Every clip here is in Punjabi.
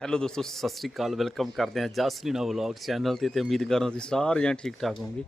ਹੈਲੋ ਦੋਸਤੋ, ਸਤਿ ਸ੍ਰੀ ਅਕਾਲ ਵੈਲਕਮ ਕਰਦੇ ਹਾਂ ਜਸਲੀਨਾ ਵਲੌਗ ਚੈਨਲ ਤੇ ਤੇ ਉਮੀਦ ਕਰਦਾ ਤੁਸੀਂ ਸਾਰੇ ਜਣ ਠੀਕ ਠਾਕ ਹੋਵੋਗੇ।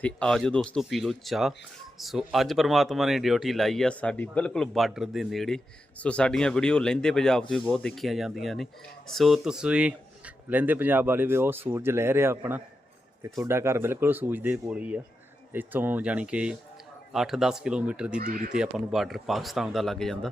ਤੇ ਆਜੋ ਦੋਸਤੋ, ਪੀ ਲਓ ਚਾਹ। ਸੋ ਅੱਜ ਪਰਮਾਤਮਾ ਨੇ ਡਿਊਟੀ ਲਾਈ ਆ ਸਾਡੀ ਬਿਲਕੁਲ ਬਾਰਡਰ ਦੇ ਨੇੜੇ। ਸੋ ਸਾਡੀਆਂ ਵੀਡੀਓ ਲਹਿੰਦੇ ਪੰਜਾਬ ਤੋਂ ਵੀ ਬਹੁਤ ਦੇਖੀਆਂ ਜਾਂਦੀਆਂ ਨੇ। ਸੋ ਤੁਸੀਂ ਲਹਿੰਦੇ ਪੰਜਾਬ ਵਾਲੇ ਵੀ ਉਹ ਸੂਰਜ ਲਹਿ ਰਿਹਾ ਆਪਣਾ, ਤੇ ਤੁਹਾਡਾ ਘਰ ਬਿਲਕੁਲ ਸੂਰਜ ਦੇ ਕੋਲ ਹੀ ਆ। ਇੱਥੋਂ ਜਾਣੀ ਕਿ 8-10 ਕਿਲੋਮੀਟਰ ਦੀ ਦੂਰੀ ਤੇ ਆਪਾਂ ਨੂੰ ਬਾਰਡਰ ਪਾਕਿਸਤਾਨ ਦਾ ਲੱਗ ਜਾਂਦਾ।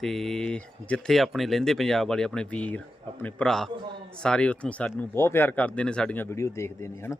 ਤੇ ਜਿੱਥੇ ਆਪਣੇ ਲਹਿੰਦੇ ਪੰਜਾਬ ਵਾਲੇ, ਆਪਣੇ ਵੀਰ, ਆਪਣੇ ਭਰਾ, ਸਾਰੇ ਉੱਥੋਂ ਸਾਨੂੰ ਬਹੁਤ ਪਿਆਰ ਕਰਦੇ ਨੇ, ਸਾਡੀਆਂ ਵੀਡੀਓ ਦੇਖਦੇ ਨੇ, ਹਨਾ?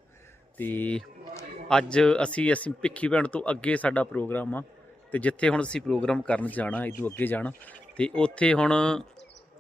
ਤੇ ਅੱਜ ਅਸੀਂ ਅਸੀਂ ਭਿੱਖੀ ਭੈਣ ਤੋਂ ਅੱਗੇ ਸਾਡਾ ਪ੍ਰੋਗਰਾਮ ਆ, ਤੇ ਜਿੱਥੇ ਹੁਣ ਅਸੀਂ ਪ੍ਰੋਗਰਾਮ ਕਰਨ ਜਾਣਾ ਇਦੋਂ ਅੱਗੇ ਜਾਣਾ, ਤੇ ਉੱਥੇ ਹੁਣ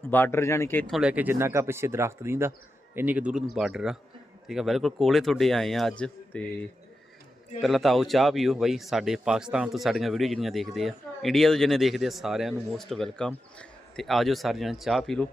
ਬਾਰਡਰ ਜਾਣੀ ਕਿ ਇੱਥੋਂ ਲੈ ਕੇ ਜਿੰਨਾ ਕਾ ਪਿੱਛੇ ਦਰਖਤ ਦਿੰਦਾ, ਇੰਨੀ ਕੁ ਦੂਰ ਨੂੰ ਬਾਰਡਰ ਆ, ਠੀਕ ਆ? ਬਿਲਕੁਲ ਕੋਲੇ ਤੁਹਾਡੇ ਆਏ ਆ ਅੱਜ, ਤੇ ਪਹਿਲਾਂ ਤਾਂ ਆਓ ਚਾਹ ਪੀਓ ਬਾਈ। ਸਾਡੇ ਪਾਕਿਸਤਾਨ ਤੋਂ ਸਾਡੀਆਂ ਵੀਡੀਓ ਜਿਹੜੀਆਂ ਦੇਖਦੇ ਆ ਇੰਡੀਆ ਤੋਂ ਜਿਹਨੇ ਦੇਖਦੇ ਆ, ਸਾਰਿਆਂ ਨੂੰ ਮੋਸਟ ਵੈਲਕਮ ਤੇ ਆਜੋ ਸਾਰੇ ਜਣੇ ਚਾਹ ਪੀ ਲਓ।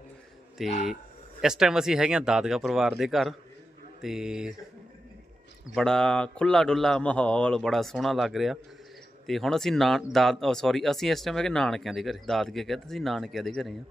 ਤੇ ਇਸ ਟਾਈਮ ਅਸੀਂ ਹੈਗੇ ਆ ਦਾਦਗਾ ਪਰਿਵਾਰ ਦੇ ਘਰ। ਤੇ ਬੜਾ ਖੁੱਲਾ ਡੁੱਲਾ ਮਾਹੌਲ, ਬੜਾ ਸੋਹਣਾ ਲੱਗ ਰਿਹਾ। ਤੇ ਹੁਣ ਅਸੀਂ ਨਾ, ਦਾਦ ਸੌਰੀ ਅਸੀਂ ਇਸ ਟਾਈਮ ਹੈਗੇ ਨਾਨਕਿਆਂ ਦੇ ਘਰੇ। ਦਾਦਕੇ ਕਹਿੰਦੇ ਅਸੀਂ ਨਾਨਕਿਆਂ ਦੇ ਘਰੇ ਆ।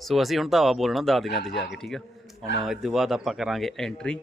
ਸੋ ਅਸੀਂ ਹੁਣ ਧਾਵਾ ਬੋਲਣਾ ਦਾਦਕਿਆਂ ਤੇ ਜਾ ਕੇ, ਠੀਕ ਆ? ਹੁਣ ਇਸ ਤੋਂ ਬਾਅਦ ਆਪਾਂ ਕਰਾਂਗੇ ਐਂਟਰੀ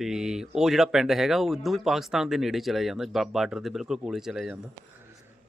ਤੇ ਉਹ ਜਿਹੜਾ ਪਿੰਡ ਹੈਗਾ, ਉਹ ਇਦੋਂ ਵੀ ਪਾਕਿਸਤਾਨ ਦੇ ਨੇੜੇ ਚਲਾ ਜਾਂਦਾ ਬਾਰਡਰ ਦੇ ਬਿਲਕੁਲ ਕੋਲੇ ਚਲਾ ਜਾਂਦਾ।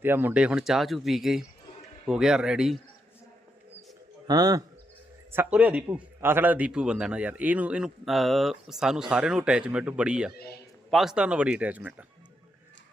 ਤੇ ਆ ਮੁੰਡੇ ਹੁਣ ਚਾਹ ਚੂ ਪੀ ਕੇ ਹੋ ਗਿਆ ਰੈਡੀ ਹਾਂ। ਸਾ, ਉਰੇ ਦੀਪੂ। ਆ ਸਾਡਾ ਦੀਪੂ ਬੰਦਾ ਨਾ ਯਾਰ, ਇਹਨੂੰ ਇਹਨੂੰ ਸਾਨੂੰ ਸਾਰਿਆਂ ਨੂੰ ਅਟੈਚਮੈਂਟ ਬੜੀ ਆ। ਪਾਕਿਸਤਾਨ ਨਾਲ ਬੜੀ ਅਟੈਚਮੈਂਟ ਆ।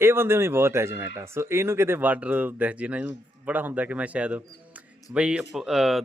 ਇਹ ਬੰਦੇ ਨੂੰ ਵੀ ਬਹੁਤ ਅਟੈਚਮੈਂਟ ਆ। ਸੋ ਇਹਨੂੰ ਕਿਤੇ ਬਾਰਡਰ ਦਿਖ ਜੇ ਨਾ, ਇਹਨੂੰ ਬੜਾ ਹੁੰਦਾ ਕਿ ਮੈਂ ਸ਼ਾਇਦ ਬਈ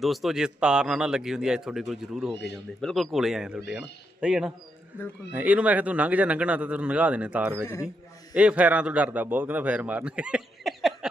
ਦੋਸਤੋ, ਜੇ ਤਾਰ ਨਾ ਲੱਗੀ ਹੁੰਦੀ, ਅੱਜ ਤੁਹਾਡੇ ਕੋਲ ਜ਼ਰੂਰ ਹੋ ਕੇ ਜਾਂਦੇ। ਬਿਲਕੁਲ ਕੋਲੇ ਆਏ ਆ ਤੁਹਾਡੇ, ਹਨਾ? ਸਹੀ ਹੈ ਨਾ? ਬਿਲਕੁਲ। ਹੈਂ, ਇਹਨੂੰ ਮੈਂ ਕਿਹਾ ਤੂੰ ਲੰਘ ਜਾ ਲੰਘਣਾ ਤਾਂ ਤੈਨੂੰ ਨਗਾ ਦੇਣੇ ਤਾਰ ਵਿੱਚ ਦੀ। ਇਹ ਫੈਰਾਂ ਤੋਂ ਡਰਦਾ ਬਹੁਤ ਕਹਿੰਦਾ ਫੈਰ ਮਾਰਨੇ।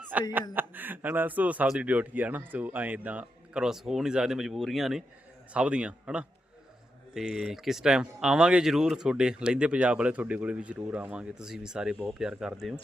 ਸਹੀ ਗੱਲ ਹੈ। ਹਨਾ ਸੋ ਸਭ ਦੀ ਡਿਊਟੀ ਆ ਹਨਾ ਸੋ ਐ ਇਦਾਂ ਕ੍ਰੋਸ ਹੋ ਨਹੀਂ ਸਕਦੇ ਮਜਬੂਰੀਆਂ ਨੇ ਸਭ ਦੀਆਂ ਹਨਾ। ਤੇ ਕਿਸ ਟਾਈਮ ਆਵਾਂਗੇ ਜਰੂਰ ਤੁਹਾਡੇ ਲੈਂਦੇ ਪੰਜਾਬ ਵਾਲੇ ਤੁਹਾਡੇ ਕੋਲੇ ਵੀ ਜਰੂਰ ਆਵਾਂਗੇ। ਤੁਸੀਂ ਵੀ ਸਾਰੇ ਬਹੁਤ ਪਿਆਰ ਕਰਦੇ ਹੋ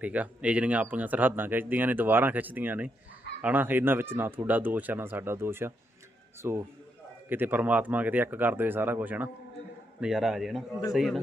ਠੀਕ ਆ? ਇਹ ਜਿਹੜੀਆਂ ਆਪਣੀਆਂ ਸਰਹੱਦਾਂ ਖਿੱਚਦੀਆਂ ਨੇ ਦੀਵਾਰਾਂ ਖਿੱਚਦੀਆਂ ਨੇ ਹਨਾ ਇਹਨਾਂ ਵਿੱਚ ਨਾ ਤੁਹਾਡਾ ਦੋਸ਼ ਆ ਨਾ ਸਾਡਾ ਦੋਸ਼ ਆ। ਸੋ ਕਿਤੇ ਪਰਮਾਤਮਾ ਕਿਤੇ ਇੱਕ ਕਰ ਦੇਵੇ ਸਾਰਾ ਕੁਝ ਹਨਾ। ਨਜ਼ਾਰਾ ਆ ਜਾਏ ਨਾ। ਸਹੀ ਹੈ ਨਾ?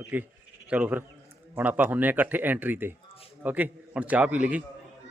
ਓਕੇ ਚਲੋ ਫਿਰ ਹੁਣ ਆਪਾਂ ਹੁੰਨੇ ਆ ਇਕੱਠੇ ਐਂਟਰੀ ਤੇ। ਓਕੇ ਹੁਣ ਚਾਹ ਪੀ ਲਗੀ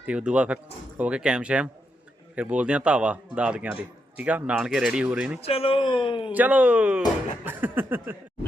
ਤੇ ਉਦੋਂ ਬਾਅਦ ਫਿਰ ਹੋ ਕੇ ਕੈਮ ਸ਼ੈਮ। ਫਿਰ ਬੋਲਦੇ ਆ ਧਾਵਾ ਦਾਦਕਿਆਂ ਤੇ। ਠੀਕ ਆ? ਨਾਨਕੇ ਰੈਡੀ ਹੋ ਰਹੇ ਨੇ। ਚਲੋ। ਚਲੋ।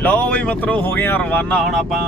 ਲਓ ਬਈ ਮਤਰੋ ਹੋ ਗਏ ਆ ਰਵਾਨਾ ਹੁਣ ਆਪਾਂ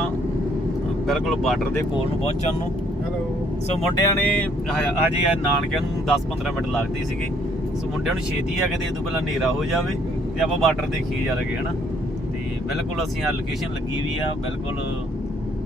ਬਿਲਕੁਲ ਬਾਰਡਰ ਦੇ ਕੋਲ ਨੂੰ ਪਹੁੰਚਣ ਨੂੰ। ਹੈਲੋ ਸੋ ਮੁੰਡਿਆਂ ਨੇ ਇਹ ਨਾਨਕਿਆਂ ਨੂੰ 10-15 ਮਿੰਟ ਲੱਗਦੇ ਸੀਗੇ। ਸੋ ਮੁੰਡਿਆਂ ਨੂੰ ਛੇਤੀ ਆ ਕਿਤੇ ਇਹ ਤੋਂ ਪਹਿਲਾਂ ਹਨੇਰਾ ਹੋ ਜਾਵੇ ਤੇ ਆਪਾਂ ਬਾਰਡਰ ਦੇਖੀ ਜਾ ਲਗੇ ਹਨਾ? ਬਿਲਕੁਲ ਅਸੀਂ ਆ ਲੋਕੇਸ਼ਨ ਲੱਗੀ ਵੀ ਆ, ਬਿਲਕੁਲ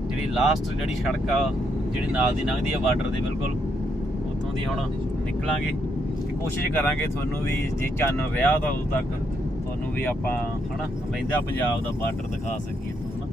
ਜਿਹੜੀ ਲਾਸਟ ਜਿਹੜੀ ਸੜਕ ਆ, ਜਿਹੜੀ ਨਾਲ ਦੀ ਲੰਘਦੀ ਆ ਬਾਰਡਰ ਦੇ ਬਿਲਕੁਲ, ਉੱਥੋਂ ਦੀ ਹੁਣ ਨਿਕਲਾਂਗੇ ਤੇ ਕੋਸ਼ਿਸ਼ ਕਰਾਂਗੇ ਤੁਹਾਨੂੰ ਵੀ ਜੇ ਚਾਨਣ ਰਿਹਾ ਤਾਂ ਉਦੋਂ ਤੱਕ ਤੁਹਾਨੂੰ ਵੀ ਆਪਾਂ ਹਨਾ ਲਹਿੰਦਾ ਪੰਜਾਬ ਦਾ ਬਾਰਡਰ ਦਿਖਾ ਸਕੀਏ ਇੱਥੋਂ ਨਾ।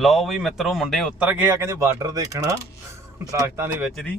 ਲਓ ਵੀ ਮਿੱਤਰੋ, ਮੁੰਡੇ ਉਤਰ ਗਏ ਆ ਕਹਿੰਦੇ ਬਾਰਡਰ ਦੇਖਣਾ ਦਰਖਤਾਂ ਦੇ ਵਿੱਚ ਦੀ।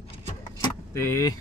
ਤੇ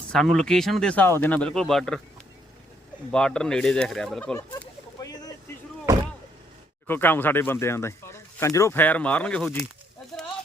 ਸਾਨੂੰ ਲੋਕੇਸ਼ਨ ਦੇ ਹਿਸਾਬ ਦੇ ਨਾਲ ਬਿਲਕੁਲ ਬਾਰਡਰ ਬਾਰਡਰ ਨੇੜੇ ਦਿਖ ਰਿਹਾ ਬਿਲਕੁਲ ਪਈਏ ਤਾਂ ਇੱਥੇ ਸ਼ੁਰੂ ਹੋ ਗਿਆ ਦੇਖੋ ਕੰਮ ਸਾਡੇ ਬੰਦਿਆਂ ਦਾ ਹੀ। ਕੰਜਰੋ ਫੈਰ ਮਾਰਨਗੇ ਫੌਜੀ। ਇੱਧਰ ਆ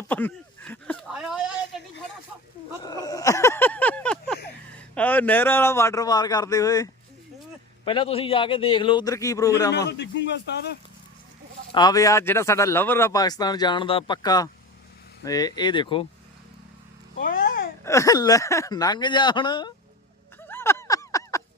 ਪਹਿਲਾਂ ਆਇਆ ਆਇਆ ਗੱਡੀ ਫੜਾ ਆ ਨਹਿਰਾਂ ਵਾਲਾ ਪਾਰ ਕਰਦੇ ਹੋਏ। ਪਹਿਲਾਂ ਤੁਸੀਂ ਜਾ ਕੇ ਦੇਖ ਲਓ ਉਧਰ ਕੀ ਪ੍ਰੋਗਰਾਮ ਆ। ਡਿੱਗੂਗਾ ਉਸਤਾਦ। ਆਵੇ ਆ ਜਿਹੜਾ ਸਾਡਾ ਲਵਰ ਆ ਪਾਕਿਸਤਾਨ ਜਾਣ ਦਾ ਪੱਕਾ। ਇਹ ਇਹ ਦੇਖੋ। ਓਏ! ਲੈ ਲੰਘ ਜਾ ਹੁਣ।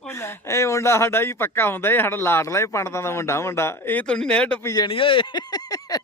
ਇਹ ਮੁੰਡਾ ਸਾਡਾ ਹੀ ਪੱਕਾ ਹੁੰਦਾ ਇਹ ਸਾਡਾ ਲਾਡਲਾ ਹੀ ਪੰਡਤਾਂ ਦਾ ਮੁੰਡਾ ਮੁੰਡਾ। ਇਹ ਤੋਂ ਨਹੀਂ ਨਹਿਰ ਟੱਪੀ ਜਾਣੀ ਓਏ।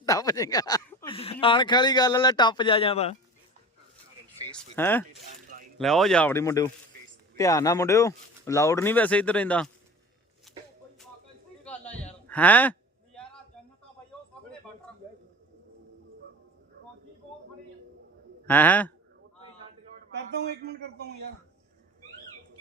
ਟੱਪ ਜਾਏਗਾ ਆਣਖ ਵਾਲੀ ਗੱਲ ਲੈ ਟੱਪ ਜਾ ਜਾਂਦਾ ਹੈ? ਲੈ ਉਹ ਜਾ ਵੜੀ ਮੁੰਡਿਓ। ਧਿਆਨ ਨਾਲ ਮੁੰਡਿਓ ਲਾਊਡ ਨਹੀਂ ਵੈਸੇ ਇੱਧਰ ਰਹਿੰਦਾ। ਹੈ? ਹੈ ਹੈ? ਕਰਦਾ ਹੂੰ ਇੱਕ ਮਿੰਟ ਕਰਦਾ ਹੂੰ ਯਾਰ।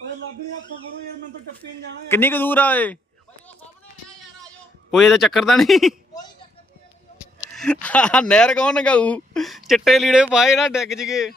ਓਏ ਲੱਭ ਨਹੀਂ ਹੱਥੋਂ ਫੜੋ ਯਾਰ ਮੈਂ ਤਾਂ ਟੱਪੇ ਨਹੀਂ ਜਾਣਾ ਕਿੰਨੀ ਕੁ ਦੂਰ ਆ ਏ ਕੋਈ ਇਹਦਾ ਚੱਕਰ ਤਾਂ ਨਹੀਂ? ਆਹ, ਨਹਿਰ ਕੌਣ ਨਗਾਊ? ਚਿੱਟੇ ਲੀੜੇ ਪਾਏ ਨਾ ਡਿੱਗ ਜਗੇ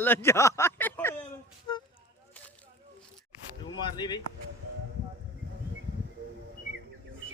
ਲੈ ਜਾ। ਤੂੰ ਮਾਰ ਲਈ ਬਈ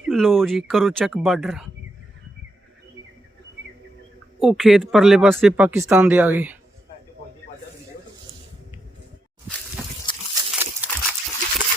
ਲੋ ਜੀ ਕਰੋ ਚੈੱਕ ਬਾਰਡਰ ਉਹ ਖੇਤ ਪਰਲੇ ਪਾਸੇ ਪਾਕਿਸਤਾਨ ਦੇ ਆ ਗਏ।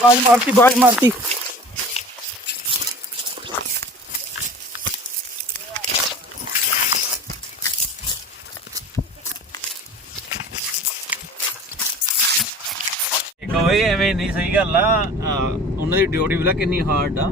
ਬਾਜ ਮਾਰਤੀ ਬਾਜ ਮਾਰਤੀ। ਕੋਈ ਐਵੇਂ ਨਹੀਂ ਸਹੀ ਗੱਲ ਆ ਉਹਨਾਂ ਦੀ ਡਿਊਟੀ ਵੀ ਕਿੰਨੀ ਹਾਰਡ ਆ।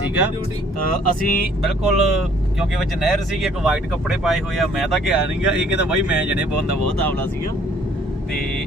ਠੀਕ ਆ? ਤਾਂ ਅਸੀਂ ਬਿਲਕੁਲ ਕਿਉਂਕਿ ਵਿੱਚ ਨਹਿਰ ਸੀਗੀ ਇੱਕ ਵਾਈਟ ਕੱਪੜੇ ਪਾਏ ਹੋਏ ਆ ਮੈਂ ਤਾਂ ਗਿਆ ਨਹੀਂਗਾ ਇਹ ਕਹਿੰਦਾ ਬਾਈ ਮੈਂ ਜਣੇ ਬੰਦਾ ਬਹੁਤ ਆਵਲਾ ਸੀਗਾ। ਤੇ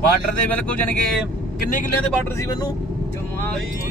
ਬਾਰਡਰ ਦੇ ਬਿਲਕੁਲ ਜਾਨੀ ਕਿ ਕਿੰਨੇ ਕਿੱਲਿਆਂ ਦੇ ਬਾਰਡਰ ਸੀ ਮੈਨੂੰ?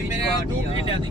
ਮੇਰੇ ਦੋ ਕਿੱਲਿਆਂ ਦੀ।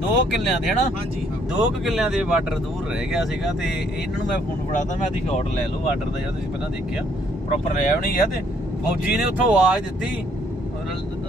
ਦੋ ਕਿੱਲਿਆਂ ਦੇ ਹਨਾ? ਹਾਂਜੀ ਦੋ ਕਿੱਲਿਆਂ ਦੇ ਬਾਰਡਰ ਦੂਰ ਰਹਿ ਗਿਆ ਸੀਗਾ ਤੇ ਇਹਨਾਂ ਨੂੰ ਮੈਂ ਫੋਨ ਫੜਾਤਾ ਮੈਂ ਆਦੀ ਸ਼ਾਟ ਲੈ ਲਓ ਬਾਰਡਰ ਦਾ ਜਿਹੜਾ ਤੁਸੀਂ ਪਹਿਲਾਂ ਦੇਖਿਆ। ਪ੍ਰੋਪਰ ਰਹਿ ਨਹੀਂ ਗਿਆ ਤੇ ਫੌਜੀ ਨੇ ਉੱਥੋਂ ਆਵਾਜ਼ ਦਿੱਤੀ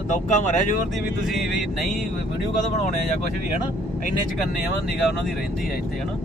ਦੌਕਾ ਮਾਰਿਆ ਜ਼ੋਰ ਦੀ ਵੀ ਤੁਸੀਂ ਵੀ ਨਹੀਂ ਵੀਡੀਓ ਕਦੋਂ ਬਣਾਉਣੇ ਆ ਜਾਂ ਕੁਝ ਵੀ ਹਨਾ? ਇੰਨੇ ਚ ਕੰਨੇ ਆ ਨਿਗਾ ਉਹਨਾਂ ਦੀ ਰਹਿੰਦੀ ਆ ਇੱਥੇ ਹਨਾ?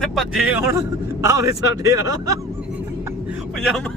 ਤੇ ਭੱਜੇ ਹੁਣ ਆਵੇ ਸਾਡੇ ਆ ਪਜਾਮਾ।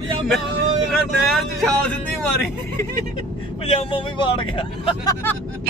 ਪਜਾਮਾ ਇਹਨਾਂ ਨਹਿਰ ਚ ਛਾਲ ਸਿੱਧੀ ਮਾਰੀ। ਪਜਾਮਾ ਵੀ ਪਾੜ ਗਿਆ।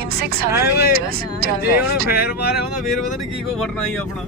In 600 ਐਵੇਂ meters, turn ਜੇ ਉਹਨੇ left. ਫੇਰ ਮਾਰਿਆ ਉਹਦਾ ਫੇਰ ਪਤਾ ਨਹੀਂ ਕੀ ਕੋ ਫੜਨਾ ਹੀ ਆਪਣਾ।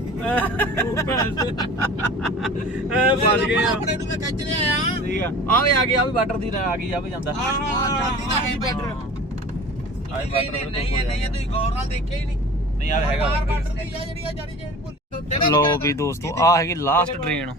ਐ ਬਚ ਗਏ ਆ। ਆਪਣੇ ਨੂੰ ਮੈਂ ਖਿੱਚ ਲਿਆ ਆ। ਠੀਕ ਆ। ਆ ਵੀ ਆ ਗਈ ਆ ਵੀ ਬਾਰਡਰ ਦੀ ਆ ਗਈ ਆ ਵੀ ਜਾਂਦਾ। ਹਾਂ ਜਾਂਦੀ ਤਾਂ ਹੈ ਬਾਰਡਰ ਆ ਵੀ ਨਹੀਂ ਬਾਰਡਰ ਨਹੀਂ ਹੈ। ਨਹੀਂ ਹੈ ਤੁਸੀਂ ਗੌਰ ਨਾਲ ਦੇਖਿਆ ਹੀ ਨਹੀਂ। ਨਹੀਂ ਆ ਹੈਗਾ ਬਾਰਡਰ ਦੀ। ਆ ਜਿਹੜੀ ਆ ਜਾਰੀ ਜਿਹੜੀ ਲੋ ਵੀ ਦੋਸਤੋ ਆ ਹੈਗੀ ਲਾਸਟ ਟ੍ਰੇਨ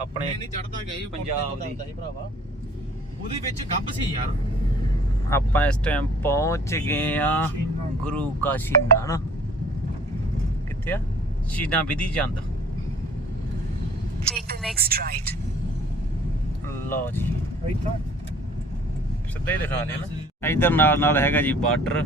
ਆਪਣੇ ਨਹੀਂ ਚੜਦਾ ਗਿਆ ਇਹ ਪੰਜਾਬ ਦੀ। ਉਹਦੇ ਵਿੱਚ ਗੱਬ ਸੀ ਯਾਰ। ਆਪਾਂ ਇਸ ਟਾਈਮ ਪਹੁੰਚ ਗਏ ਆ ਗੁਰੂ ਕਾ ਸ਼ੀਨਾ ਨਾ ਕਿੱਥੇ ਆ? ਸ਼ੀਨਾ ਵਿਧੀ ਚੰਦ। Take the next right. ਲਓ ਜੀ। ਇੱਥੋਂ। ਸਿੱਧਾ ਹੀ ਦਿਖਾ ਦੇ ਨਾ। ਇਧਰ ਨਾਲ ਨਾਲ ਹੈਗਾ ਜੀ ਬਾਰਡਰ।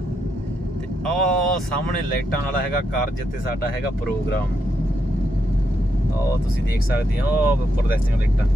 ਤੇ ਉਹ ਸਾਹਮਣੇ ਲਾਈਟਾਂ ਵਾਲਾ ਹੈਗਾ ਘਰ ਜਿੱਥੇ ਸਾਡਾ ਹੈਗਾ ਪ੍ਰੋਗਰਾਮ। ਉਹ ਤੁਸੀਂ ਦੇਖ ਸਕਦੇ ਹੋ ਉਹ ਦੇਖਦੀਆਂ ਲਾਈਟਾਂ।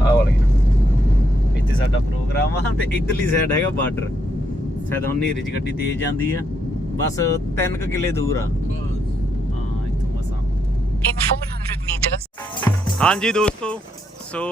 ਆਹ ਵਾਲੀਆਂ। ਇੱਥੇ ਸਾਡਾ ਪ੍ਰੋਗਰਾਮ ਆ ਤੇ ਇਧਰਲੀ ਸਾਈਡ ਹੈਗਾ ਬਾਰਡਰ। ਸ਼ਾਇਦ ਹੁਣ ਨੇਰੀ ਚ ਗੱਡੀ ਤੇਜ਼ ਜਾਂਦੀ ਆ। ਬਸ 3 ਕਿਲੇ ਦੂਰ ਆ। ਹਾਂ ਇੱਥੋਂ ਮਸਾਂ In 400 meters, ਹਾਂਜੀ ਦੋਸਤੋ ਸੋ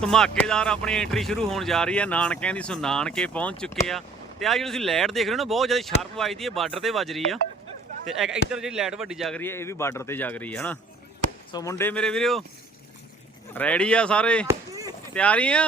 ਧਮਾਕੇਦਾਰ ਆਪਣੀ ਐਂਟਰੀ ਸ਼ੁਰੂ ਹੋਣ ਜਾ ਰਹੀ ਹੈ। ਨਾਨਕਿਆਂ ਦੀ ਸੋ ਨਾਨਕੇ ਪਹੁੰਚ ਚੁੱਕੇ ਆ। ਤੇ ਆ ਜਿਹੜੀ ਤੁਸੀਂ ਲਾਈਟ ਦੇਖ ਰਹੇ ਹੋ ਨਾ ਬਹੁਤ ਜ਼ਿਆਦਾ ਸ਼ਾਰਪ ਵੱਜਦੀ ਹੈ ਬਾਰਡਰ ਤੇ ਵੱਜ ਰਹੀ ਆ। ਤੇ ਇੱਕ ਇੱਧਰ ਜਿਹੜੀ ਲਾਈਟ ਵੱਡੀ ਜਗ ਰਹੀ ਹੈ ਇਹ ਵੀ ਬਾਰਡਰ ਤੇ ਜਗ ਰਹੀ ਹੈ ਹਨਾ? ਸੋ ਮੁੰਡੇ ਮੇਰੇ ਵੀਰੋ ਰੈਡੀ ਆ ਸਾਰੇ? ਤਿਆਰੀ ਆ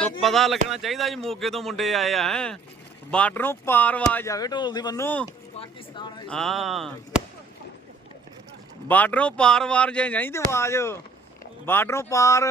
ਸੋ ਪਤਾ ਲੱਗਣਾ ਚਾਹੀਦਾ ਜੀ ਮੋਗੇ ਤੋਂ ਮੁੰਡੇ ਆਏ ਆ ਹੈ? ਬਾਰਡਰੋਂ ਪਾਰ ਆਵਾਜ਼ ਜਾਵੇ ਢੋਲ ਦੀ ਬੰਨੂ ਪਾਕਿਸਤਾਨ ਹਾਂ। ਬਾਰਡਰੋਂ ਪਾਰ ਵਾਰ ਜੇ ਨਹੀਂ ਤੇ ਆਵਾਜ਼। ਬਾਰਡਰੋਂ ਪਾਰ।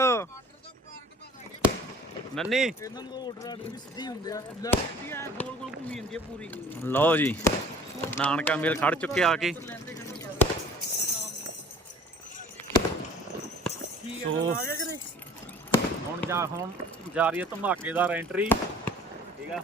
ਨੰਨੀ? ਇਹਨਾਂ ਨੂੰ ਆਰਡਰ ਆਰਡਰ ਵੀ ਸਿੱਧੀ ਹੁੰਦੇ ਆ ਲੱਗੀ ਆ ਗੋਲ ਗੋਲ ਘੁੰਮੀ ਜਾਂਦੀ ਆ। ਪੂਰੀ ਲਓ ਜੀ ਨਾਨਕਾ ਮੇਲ ਖੜ ਚੁੱਕੇ ਆ ਕੇ। ਸੋ ਹੁਣ ਜਾ ਹੁਣ ਜਾ ਰਹੀ ਹੈ ਧਮਾਕੇਦਾਰ ਐਂਟਰੀ ਠੀਕ ਆ?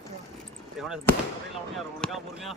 ਤੇ ਹੁਣ ਇਸ ਤੇ ਲਾਉਣੀਆਂ ਰੌਣਕਾਂ ਪੂਰੀਆਂ।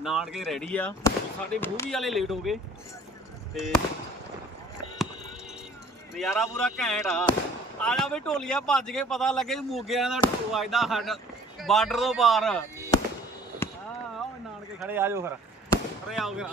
ਨਾਨਕੇ ਰੈਡੀ ਆ। ਸਾਡੇ ਮੂਵੀ ਵਾਲੇ ਲੇਟ ਹੋ ਗਏ। ਤੇ ਨਜ਼ਾਰਾ ਪੂਰਾ ਘੈਂਟ ਆ। ਆ ਜਾ ਵੀ ਢੋਲੀਆ ਭੱਜ ਕੇ ਪਤਾ ਲੱਗੇ ਮੋਗਿਆਂ ਦਾ ਢੋਲ ਵੱਜਦਾ ਸਾਡਾ ਬਾਰਡਰ ਤੋਂ ਪਾਰ। ਹਾਂ ਉਹ ਨਾਨਕੇ ਖੜੇ ਆ ਜਾਓ ਫਿਰ। ਅਰੇ ਆਓ ਫਿਰ।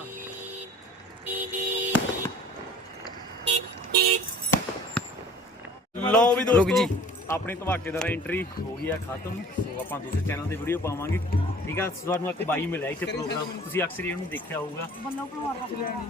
ਲਓ ਵੀ ਦੋਸਤੋ। ਆਪਣੀ ਧਮਾਕੇਦਾਰ ਐਂਟਰੀ ਹੋ ਗਈ ਆ ਖਤਮ। ਸੋ ਆਪਾਂ ਦੂਸਰੇ ਚੈਨਲ ਤੇ ਵੀਡੀਓ ਪਾਵਾਂਗੇ। ਠੀਕ ਆ? ਤੁਹਾਨੂੰ ਇੱਕ ਬਾਈ ਮਿਲਿਆ ਇੱਥੇ ਪ੍ਰੋਗਰਾਮ ਤੁਸੀਂ ਅਕਸਰ ਹੀ ਉਹਨੂੰ ਦੇਖਿਆ ਹੋਊਗਾ।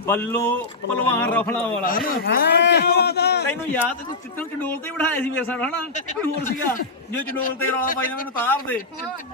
ਬੱਲੋ ਪਹਿਲਵਾਨ ਰਫਲਾ ਵਾਲਾ ਹਨਾ? ਤੈਨੂੰ ਯਾਦ ਤੂੰ ਕਿੱਥੋਂ ਚੰਡੋਲ ਤੇ ਬਿਠਾਇਆ ਸੀ ਮੇਰੇ ਸਾਲ ਹਨਾ? ਕੋਈ ਹੋਰ ਸੀਗਾ। ਜੋ ਚੰਡੋਲ ਤੇ ਰੌਲਾ ਪਾਈ ਮੈਨੂੰ ਤਾਰ ਦੇ।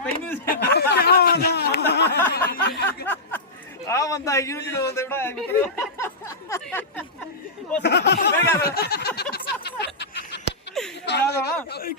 ਤੈਨੂੰ ਆ। ਬੰਦਾ ਹੈ ਜਿਹਨੂੰ ਚੰਡੋਲ ਤੇ ਬਿਠਾਇਆ ਮਿੱਤਰੋ ਉਹ ਮੇਰੀ ਗੱਲ ਯਾਦ ਆ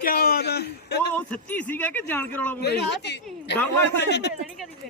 ਕੀ ਬਾਤ ਹੈ ਉਹ ਉਹ ਸੱਚੀ ਸੀਗਾ ਕਿ ਜਾਣ ਕੇ ਰੌਲਾ ਪਾਉਂਦਾ ਸੀ? ਡਰ ਲੱਗਦਾ ਸੀ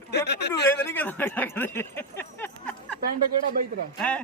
ਤੇ ਭਡੂਏ ਤਾਂ ਨਹੀਂ ਕਰਦਾ ਕਦੇ। ਪਿੰਡ ਕਿਹੜਾ ਬਾਈ ਤੇਰਾ? ਹੈ?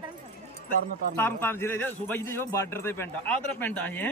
ਤਰਨ ਤਰਨ ਤਰਨ ਤਾਰਨ ਜ਼ਿਲ੍ਹੇ ਦਾ ਸੂਬਾ ਜੀ ਜੋ ਬਾਰਡਰ ਤੇ ਪਿੰਡ ਆ। ਆਹ ਤੇਰਾ ਪਿੰਡ ਆ ਇਹ ਹੈ?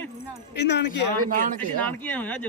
ਇਹ ਨਾਨਕੇ। ਆ। ਨਾਨਕੇ ਨਾਨਕੇ ਹੋਏ ਅੱਜ।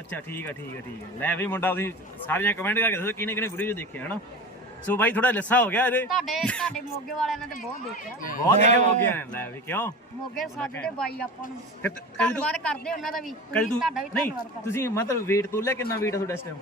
ਅੱਛਾ ਠੀਕ ਆ ਠੀਕ ਆ ਠੀਕ ਆ। ਲੈ ਵੀ ਮੁੰਡਾ ਤੁਸੀਂ ਸਾਰੀਆਂ ਕਮੈਂਟ ਕਰਕੇ ਦੱਸੋ ਕਿਹਨੇ ਕਿਹਨੇ ਵੀਡੀਓ ਦੇਖਿਆ ਹਨਾ? ਸੋ ਬਾਈ ਥੋੜਾ ਲਿੱਸਾ ਹੋ ਗਿਆ ਇਹਦੇ। ਤੁਹਾਡੇ ਤੁਹਾਡੇ ਮੋਗੇ ਵਾਲਿਆਂ ਨੇ ਤੇ ਬਹੁਤ ਦੇਖਿਆ। ਬਹੁਤ ਦੇਖਿਆ ਹੋ ਗਿਆ ਨੇ ਲੈ ਵੀ ਕਿਉਂ? ਮੋਗੇ ਸਾਡੇ ਦੇ ਬਾਈ ਆਪਾਂ ਨੂੰ ਫਿਰ ਤ- ਧੰਨਵਾਦ ਕਰਦੇ ਉਹਨਾਂ ਦਾ ਵੀ। ਤੁਸੀਂ ਤੂੰ ਤੁਹਾਡਾ ਵੀ ਨਹੀਂ ਧੰਨਵਾਦ ਕਰਦੇ। ਤੁਸੀਂ ਮਤਲਬ weight ਤੋਲਿਆ ਕਿੰਨਾ weight ਆ ਤੁਹਾਡਾ ਇਸ ਟਾਈਮ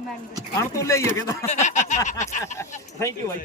ਮੈਂ ਨਹੀਂ ਅਣ ਤੋਲਿਆ ਹੀ ਆ ਕਹਿੰਦਾ। ਥੈਂਕ ਯੂ ਬਾਈ।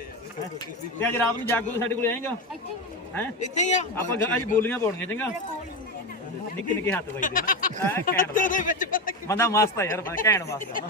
ਤੇ ਅੱਜ ਰਾਤ ਨੂੰ ਜਾਗੋ ਤੇ ਸਾਡੇ ਕੋਲ ਆਏਗਾ? ਇੱਥੇ ਹੈ ਇੱਥੇ ਹੀ ਆ। ਆਪਾਂ ਗ- ਅੱਜ ਬੋਲੀਆਂ ਪਾਉਣੀਆਂ ਚੰਗਾ? ਕੋਲ ਹੀ ਨਿੱਕੇ ਨਿੱਕੇ ਹੱਥ ਬਾਈ ਦੇ ਨਾ। ਐ ਘੈਂਟ ਦਾ। ਬੰਦਾ ਮਸਤ ਆ ਯਾਰ ਬੰਦਾ ਘੈਂਟ ਮਸਤ ਆ। ਨਾ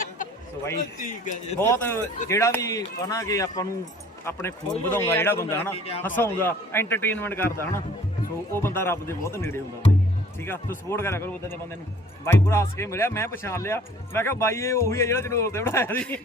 ਸੋ ਬਾਈ ਠੀਕ ਆ ਜੀ। ਬਹੁਤ ਜਿਹੜਾ ਵੀ ਹਨਾ ਕਿ ਆਪਾਂ ਨੂੰ ਆਪਣੇ ਖੂਨ ਵਧਾਉਂਦਾ ਜਿਹੜਾ ਬੰਦਾ ਹਨਾ ਹਸਾਉਂਦਾ ਐਂਟਰਟੇਨਮੈਂਟ ਕਰਦਾ ਹਨਾ ਸੋ ਉਹ ਬੰਦਾ ਰੱਬ ਦੇ ਬਹੁਤ ਨੇੜੇ ਹੁੰਦਾ ਬਾਈ। ਠੀਕ ਆ? ਤੂੰ ਸਪੋਰਟ ਕਰਿਆ ਕਰੋ ਉਦਾਂ ਦੇ ਬੰਦੇ ਨੂੰ। ਬਾਈ ਪੂਰਾ ਹੱਸ ਕੇ ਮਿਲਿਆ ਮੈਂ ਪਛਾਣ ਲਿਆ। ਮੈਂ ਕਿਹਾ ਬਾਈ ਇਹ ਉਹੀ ਆ ਜਿਹੜਾ ਚਨੋਲ ਤੇ ਬਣਾਇਆ ਸੀ।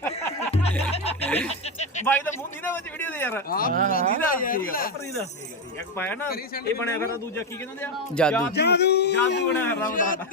ਬਾਈ ਦਾ ਮੂੰਹ ਨਹੀਂ ਨਾ ਵਿੱਚ ਵੀਡੀਓ ਦੇ ਯਾਰ। ਨਹੀਂ ਨਾ ਠੀਕ ਆ ਪਰ ਨਹੀਂ ਦਾ ਆ ਪਾਇਆ ਨਾ ਇਹ ਬਣਿਆ ਫਿਰ ਦੂਜਾ ਕੀ ਕਹਿੰਦੇ ਆ? ਜਾਦੂ। ਜਾਦੂ। ਜਾਦੂ। ਬਣਿਆ ਰੱਬ ਦਾ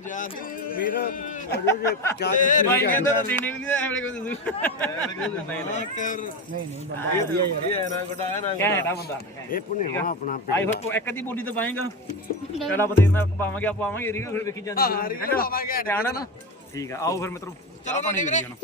ਜਾਦੂ ਮੇਰਾ ਭਾਈ ਕਹਿੰਦਾ ਤਾਂ ਦੇਣੇ ਵੀ ਨਹੀਂ ਐਵੇਂ ਕੋਈ ਦੂਰ ਨਹੀਂ ਨਹੀਂ ਬੰਦਾ ਵਧੀਆ ਯਾਰ ਇਹ ਨਾ ਗੋਡਾ ਨਾ ਘੈਂਟਾ ਬੰਦਾ। ਇਹ ਪੁਣੇ ਹਾਂ ਆਪਣਾ ਆਈ ਹੋਪ ਇੱਕ ਅੱਧੀ ਬੋਲੀ ਤਾਂ ਪਾਏਗਾ ਕਿਹੜਾ ਬਤੇਰ ਨਾਲ ਪਾਵਾਂਗੇ ਆਪਾਂ ਪਾਵਾਂਗੇ ਰੀਲ ਫਿਰ ਵੇਖੀ ਜਾਂਦੀ ਪਾਵਾਂਗੇ ਧਿਆਨ ਹੈ ਨਾ ਠੀਕ ਆ ਆਓ ਫਿਰ ਮਿੱਤਰੋ ਚਲੋ ਪਾਣੀ ਨੂੰ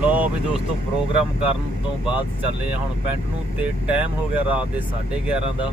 ਲੋ ਵੀ ਦੋਸਤੋ ਪ੍ਰੋਗਰਾਮ ਕਰਨ ਤੋਂ ਬਾਅਦ ਚੱਲੇ ਆ ਹੁਣ ਪਿੰਡ ਨੂੰ ਤੇ ਟਾਈਮ ਹੋ ਗਿਆ ਰਾਤ ਦੇ 11:30 ਦਾ।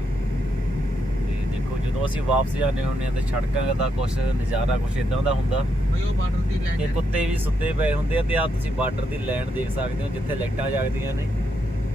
ਤੇ ਦੇਖੋ ਜਦੋਂ ਅਸੀਂ ਵਾਪਸ ਜਾਂਦੇ ਹੁੰਦੇ ਆ ਤੇ ਸੜਕਾਂ ਦਾ ਕੁਝ ਨਜ਼ਾਰਾ ਕੁਝ ਇਦਾਂ ਦਾ ਹੁੰਦਾ। ਬਈ ਉਹ ਬਾਰਡਰ ਦੀ ਲਾਈਨ ਇਹ ਕੁੱਤੇ ਵੀ ਸੁੱਤੇ ਪਏ ਹੁੰਦੇ ਆ ਤੇ ਆ ਤੁਸੀਂ ਬਾਰਡਰ ਦੀ ਲਾਈਨ ਦੇਖ ਸਕਦੇ ਹੋ ਜਿੱਥੇ ਲਾਈਟਾਂ ਜਗਦੀਆਂ ਨੇ।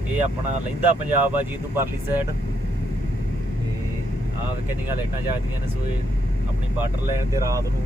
ਇਹ ਆਪਣਾ ਲਹਿੰਦਾ ਪੰਜਾਬ ਆ ਜੀ ਤੋਂ ਪਰਲੀ ਸਾਈਡ ਆਹ ਕਿੰਨੀਆਂ ਲਾਈਟਾਂ ਜਗਦੀਆਂ ਨੇ ਸੋ ਇਹ ਆਪਣੀ ਬਾਰਡਰ ਲਾਈਨ ਤੇ ਰਾਤ ਨੂੰ,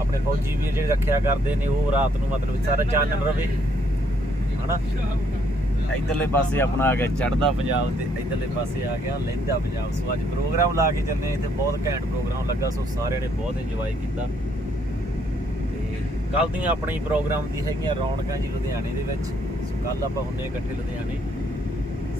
ਆਪਣੇ ਫੌਜੀ ਵੀਰ ਜਿਹੜੇ ਰੱਖਿਆ ਕਰਦੇ ਨੇ, ਉਹ ਰਾਤ ਨੂੰ ਮਤਲਬ ਸਾਰਾ ਚਾਨਣ ਰਵੇ, ਹਨਾ? ਇਧਰਲੇ ਪਾਸੇ ਆਪਣਾ ਆ ਗਿਆ ਚੜਦਾ ਪੰਜਾਬ ਤੇ, ਇਧਰਲੇ ਪਾਸੇ ਆ ਗਿਆ ਲਹਿੰਦਾ ਪੰਜਾਬ। ਸੋ ਅੱਜ ਪ੍ਰੋਗਰਾਮ ਲਾ ਕੇ ਚੱਲੇ ਇੱਥੇ ਬਹੁਤ ਘੈਂਟ ਪ੍ਰੋਗਰਾਮ ਲੱਗਾ, ਸੋ ਸਾਰਿਆਂ ਨੇ ਬਹੁਤ ਇੰਜੋਏ ਕੀਤਾ। ਤੇ ਕੱਲ ਦੀਆਂ ਆਪਣੀ ਪ੍ਰੋਗਰਾਮ ਦੀ ਹੈਗੀਆਂ ਰੌਣਕਾਂ ਜੀ ਲੁਧਿਆਣੇ ਦੇ ਵਿੱਚ, ਸੋ ਕੱਲ ਆਪਾਂ ਹੁੰਨੇ ਇਕੱਠੇ ਲੁਧਿਆਣੇ।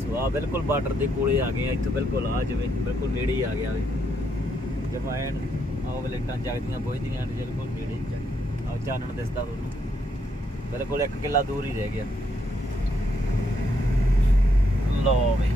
ਸੋ ਆ ਬਿਲਕੁਲ ਬਾਰਡਰ ਦੇ ਕੋਲੇ ਆ ਗਏ ਆ, ਇੱਥੇ ਬਿਲਕੁਲ ਆ ਜਿਵੇਂ, ਬਿਲਕੁਲ ਨੇੜੇ ਹੀ ਆ ਗਿਆ ਵੇ। ਜਮਾਇਨ ਆਹ ਵਲੇਟਾਂ ਜਗਦੀਆਂ, ਬੁਝਦੀਆਂ ਨੇ ਬਿਲਕੁਲ ਨੇੜੇ ਆ ਚਾਨਣ ਦਿਸਦਾ ਤੁਹਾਨੂੰ। ਬਿਲਕੁਲ ਇੱਕ ਕਿੱਲਾ ਦੂਰ ਹੀ ਰਹਿ ਗਿਆ। ਲੋ ਵੇ